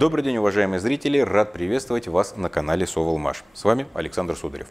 Добрый день, уважаемые зрители! Рад приветствовать вас на канале Соволмаш. С вами Александр Сударев.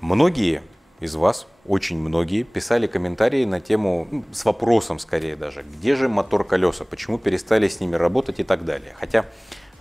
Многие из вас, очень многие, писали комментарии на тему, ну, с вопросом скорее даже, где же мотор колеса, почему перестали с ними работать и так далее. Хотя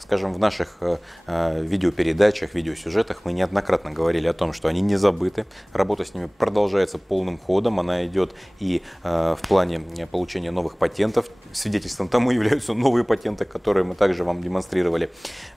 скажем, в наших э, э, видеопередачах, видеосюжетах мы неоднократно говорили о том, что они не забыты. Работа с ними продолжается полным ходом. Она идет и э, в плане получения новых патентов. Свидетельством тому являются новые патенты, которые мы также вам демонстрировали.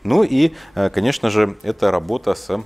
Ну и, конечно же, это работа с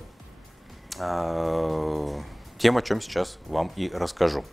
тем, о чем сейчас вам и расскажу.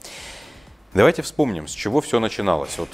Давайте вспомним, с чего все начиналось. Вот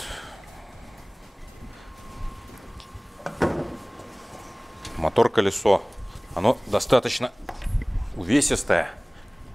мотор-колесо, оно достаточно увесистое,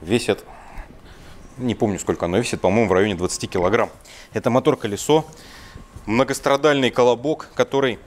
весит, не помню сколько оно весит, по-моему в районе 20 килограмм. Это мотор-колесо, многострадальный колобок, который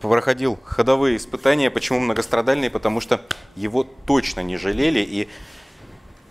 проходил ходовые испытания. Почему многострадальный? Потому что его точно не жалели и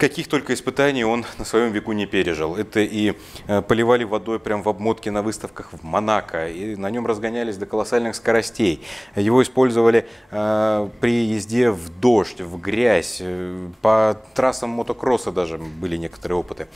каких только испытаний он на своем веку не пережил. Это и э, поливали водой прямо в обмотке на выставках в Монако, и на нем разгонялись до колоссальных скоростей. Его использовали э, при езде в дождь, в грязь, э, по трассам мотокросса даже были некоторые опыты.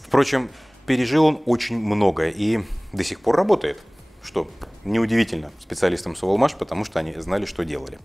Впрочем, пережил он очень много и до сих пор работает что неудивительно специалистам Соволмаш, потому что они знали, что делали.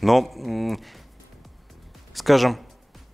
Но, скажем,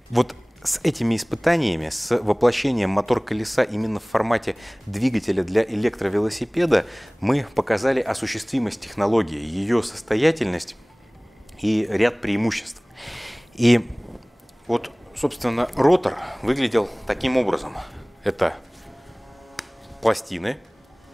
вот с этими испытаниями, с воплощением мотор-колеса именно в формате двигателя для электровелосипеда, мы показали осуществимость технологии, ее состоятельность и ряд преимуществ. И вот, собственно, ротор выглядел таким образом. Это пластины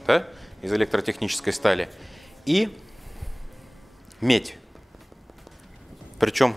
да, из электротехнической стали и медь. Причем,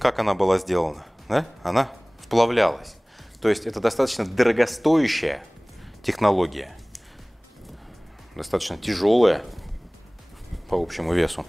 как она была сделана? Да? Она сплавлялась. То есть это достаточно дорогостоящая технология, достаточно тяжелая по общему весу.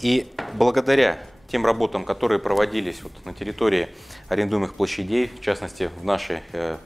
И благодаря тем работам, которые проводились вот на территории арендуемых площадей, в частности в нашей, э,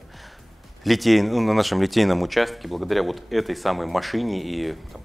литей, ну, на нашем литейном участке, благодаря вот этой самой машине и там,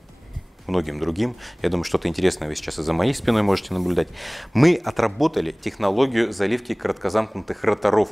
многим другим. Я думаю, что-то интересное вы сейчас и за моей спиной можете наблюдать. Мы отработали технологию заливки короткозамкнутых роторов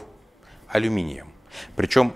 алюминием. Причем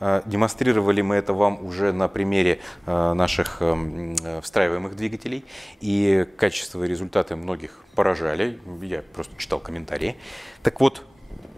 э, демонстрировали мы это вам уже на примере э, наших э, встраиваемых двигателей. И качество и результаты многих поражали. Я просто читал комментарии. Так вот,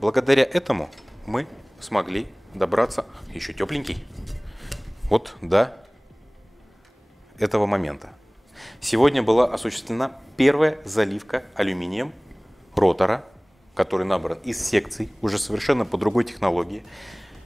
благодаря этому мы смогли добраться еще тепленький. Вот до этого момента. Сегодня была осуществлена первая заливка алюминием ротора, который набран из секций, уже совершенно по другой технологии.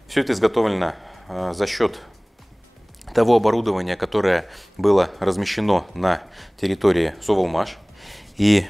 Все это изготовлено э, за счет того оборудования, которое было размещено на территории Соволмаш. И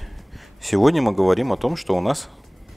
сегодня мы говорим о том, что у нас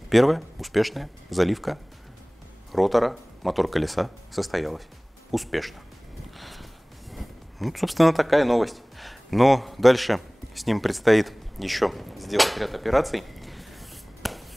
первая успешная заливка ротора мотор колеса состоялась успешно. Ну, собственно, такая новость. Но дальше с ним предстоит еще сделать ряд операций,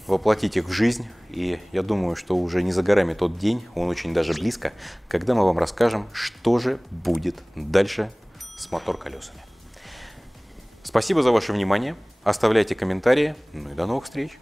воплотить их в жизнь. И я думаю, что уже не за горами тот день, он очень даже близко, когда мы вам расскажем, что же будет дальше с мотор-колесами. Спасибо за ваше внимание. Оставляйте комментарии. Ну и до новых встреч.